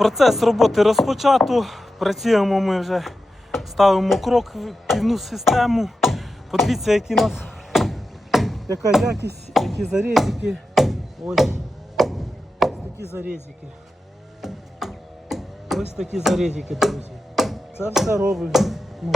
Процес роботи розпочато. Працюємо ми вже, ставимо крок в півну систему. Подивіться, які у нас яка якість, які зарізики. Ось такі зарізики. Ось такі зарізики, друзі. Це все робить. Ну,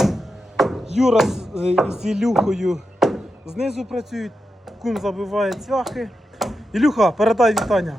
Юра е, з Ілюхою знизу працюють, кум забиває цвяхи. Ілюха, передай вітання.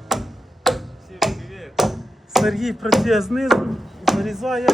Сергій працює знизу, зарізає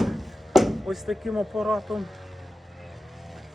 ось таким апаратом.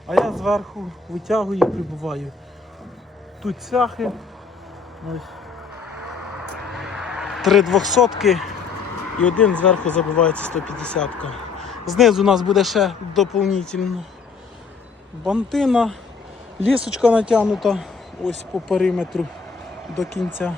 А я зверху витягую і прибуваю. Тут цвяхи. Ось. Три двохсотки і один зверху забивається 150 -ка. Знизу у нас буде ще доповнительно бантина, лісочка натягнута ось по периметру до кінця.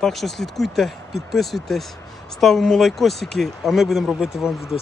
Так що слідкуйте, підписуйтесь, ставимо лайкосики, а ми будемо робити вам відео.